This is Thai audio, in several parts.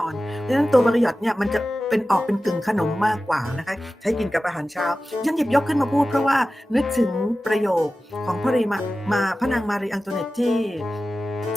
นอน เพราะฉะนั้นตัวบริยอตเนี่ยมันจะ เป็นออกเป็นกึ่งขนมมากกว่านะคะใช้กินกับอาหารเช้าฉันหยิบยกขึ้นมาพูดเพราะว่านึกถึงประโยคของพระรีมามาพระนางมารีอังโตเนตที่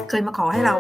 เคยมาขอให้เรา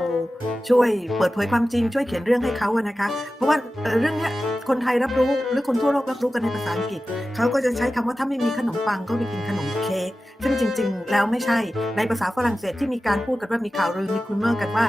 ช่วยเปิดเผยความจริงช่วยเขียนเรื่องให้เขาอะนะคะ เพราะว่าเรื่องนี้คนไทยรับรู้หรือคนทั่วโลกรับรู้กันในภาษาอังกฤษเขาก็จะใช้คำว่าถ้าไม่มีขนมปังก็ไปกินขนมเค้กซึ่งจริง ๆ แล้วไม่ใช่ในภาษาฝรั่งเศสที่มีการพูดกันว่ามีข่าวลือมีคุณเมอร์กันว่า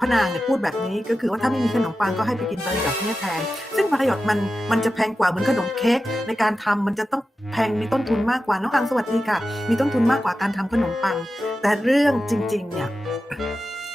พระนางเนี่ยพูดแบบนี้ก็คือว่าถ้าไม่มีขนมปังก็ให้ไปกินบรายอทเนี่ยแทนซึ่งบรายอทมันมันจะแพงกว่าเหมือนขนมเค้กในการทำมันจะต้องแพงมีต้นทุนมากกว่าน้องอังสวัสดีค่ะ มีต้นทุนมากกว่าการทำขนมปัง แต่เรื่องจริง ๆ เนี่ย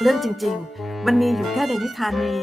เรื่องจริง ๆ มันมีอยู่แค่ในนิทานมี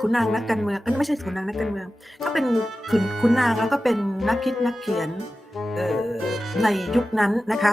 คุณนางนักการเมืองไม่ใช่คุณนางนักการเมือง ก็เป็นคุณคุณนางแล้วก็เป็นนักคิดนักเขียน ในยุคนั้นนะคะ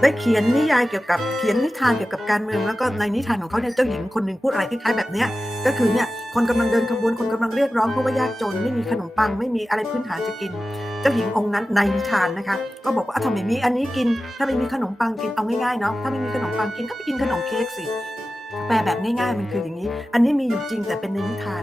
ได้เขียนนิยายเกี่ยวกับเขียนนิทานเกี่ยวกับการเมืองแล้วก็ในนิทานของเขาเนี่ยเจ้าหญิงคนหนึ่งพูดอะไรคล้ายๆแบบเนี้ยก็คือเนี่ยคนกำลังเดินขบวนคนกำลังเรียกร้องเพราะว่ายากจนไม่มีขนมปังไม่มีอะไรพื้นฐานจะกิน เจ้าหญิงองค์นั้นในนิทานนะคะ ก็บอกว่าทำไมมีอันนี้กิน ถ้าไม่มีขนมปังกินเอาง่ายๆเนาะถ้าไม่มีขนมปังกินก็ไปกินขนมเค้กสิแปลแบบง่ายๆมันคืออย่างนี้ อันนี้มีอยู่จริงแต่เป็นในนิทาน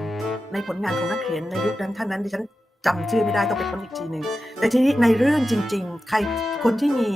ในผลงานของนักเขียนในยุคนั้นท่านนั้นดิฉัน จำชื่อไม่ได้ต้องไปค้นอีกทีหนึ่งแต่ทีนี้ในเรื่องจริง ๆ ใครคนที่มี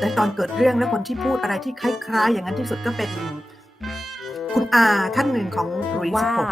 ในตอนเกิดเรื่องและคนที่พูดอะไรที่คล้ายๆ อย่างนั้นที่สุดก็เป็นคุณอาท่านหนึ่งของหลุยส์สิบหก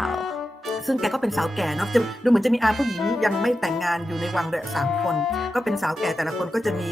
ซึ่งแกก็เป็นสาวแก่เนาะจะดูเหมือนจะมีอาผู้หญิงยังไม่แต่งงานอยู่ในวังเลยสามคน ก็เป็นสาวแก่แต่ละคนก็จะมี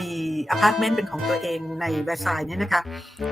มีอพาร์ตเมนต์เป็นของตัวเองในแวร์ซายน์เนี่ยนะคะ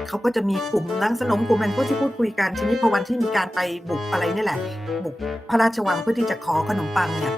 เขาก็จะมีกลุ่มนางสนมกลุ่มนั้นพวกที่พูดคุยกันทีนี้พอวันที่มีการไปบุกอะไรเนี่ยแหละ บุกพระราชวังเพื่อที่จะขอขนมปังเนี่ย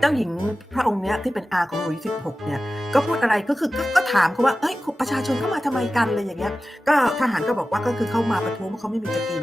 เจ้าหญิงพระองค์เนี้ยที่เป็นอาของหลุยส์สิบหกเนี่ยก็พูดอะไรก็คือก็ถามเขาว่าเอ้ยประชาชนเข้ามาทำไมกันอะไรอย่างเงี้ย ก็ทหารก็บอกว่าก็คือเข้ามาประท้วงเพราเขาไม่มีจะกิน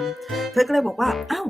เธอก็เลยบอกว่าอ้าว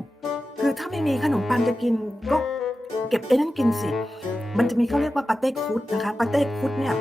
คือถ้าไม่มีขนมปังจะกินก็เก็บไอ้นั่นกินสิ มันจะมีเขาเรียกว่าปาเต้คุดนะคะปาเต้คุดเนี่ย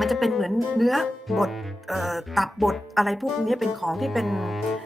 มันจะเป็นเหมือนเนื้อบดตับบดอะไรพวกนี้เป็นของที่เป็น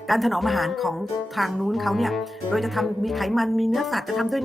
การถนอมอาหารของทางนู้นเขาเนี่ย โดยจะทำมีไขมันมีเนื้อสัตว์จะทำด้วย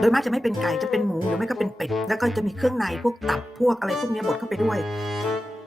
โดยมากจะไม่เป็นไก่จะเป็นหมูหรือไม่ก็เป็นเป็ด แล้วก็จะมีเครื่องในพวกตับพวกอะไรพวกนี้บดเข้าไปด้วย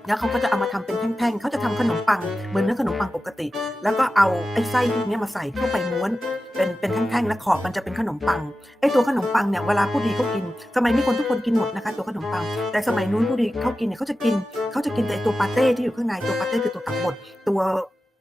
แล้วเขาก็จะเอามาทำเป็นแท่งๆเขาจะทำขนมปังเหมือนเนื้อขนมปังปกติ แล้วก็เอาไอ้ไส้พวกนี้มาใส่เข้าไปม้วน เป็นเป็นแท่งๆ และขอบมันจะเป็นขนมปังไอ้ตัวขนมปังเนี่ยเวลาผู้ดีเขากิน สมัยนี้คนทุกคนกินหมดนะคะ ตัวขนมปัง แต่สมัยนู้นผู้ดีเขากินเนี่ยเขาจะกินเขาจะกินแต่ตัวปาเต้ที่อยู่ข้างในตัวปาเต้คือตัวตับบดตัว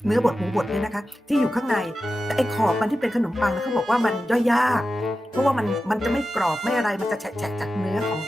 เนื้อบดหมูบดเนี่ยนะคะ ที่อยู่ข้างในแต่ไอ้ขอบมันที่เป็นขนมปังเขาบอกว่ามันย่อยยาก เพราะว่ามันมันจะไม่กรอบไม่อะไรมันจะแฉะๆจากเนื้อของ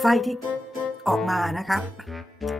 ไส้ที่ออกมานะคะ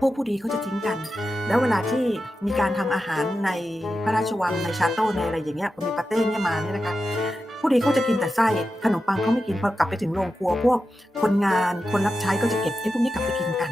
พวกผู้ดีเขาจะทิ้งกัน แล้วเวลาที่มีการทำอาหารในพระราชวังในชาโต้ในอะไรอย่างเงี้ยมีปาเต้เนี่ยมาเนี่ยนะคะ ผู้ดีเขาจะกินแต่ไส้ขนมปังเขาไม่กินพอกลับไปถึงโรงครัว พวกคนงานคนรับใช้ก็จะเก็บไอ้พวกนี้กลับไปกินกัน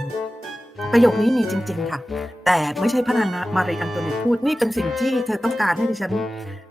ประโยคนี้มีจริง ๆ ค่ะ แต่ไม่ใช่พระนางมารีอันโตเนตพูดนี่เป็นสิ่งที่เธอต้องการให้ดิฉัน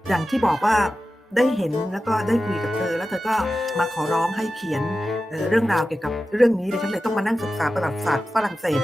อย่างที่บอกว่าได้เห็นแล้วก็ได้คุยกับเธอ แล้วเธอก็มาขอร้องให้เขียนเเรื่องราวเกี่ยวกับเรื่องนี้ดิฉันเลยต้องมานั่งศึกษาประวัติศาสตร์ฝรั่งเศส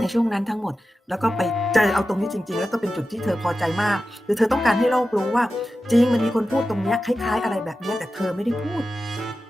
ในช่วงนั้นทั้งหมด แล้วก็ไปเจอเอาตรงนี้จริง ๆ แล้วก็เป็นจุดที่เธอพอใจมากคือเธอต้องการให้โลกรู้ว่า จริงมันมีคนพูดตรงเนี้ยคล้าย ๆ อะไรแบบเนี้ยแต่เธอไม่ได้พูด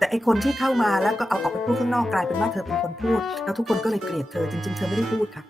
แต่ไอคนที่เข้ามาแล้วก็เอาออกไปพูดข้างนอกกลายเป็นว่าเธอเป็นคนพูด แล้วทุกคนก็เลยเกลียดเธอจริง ๆ เธอไม่ได้พูดค่ะ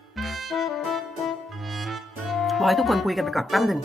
บอกให้ทุกคนคุยกันไปก่อนแป๊บหนึ่ง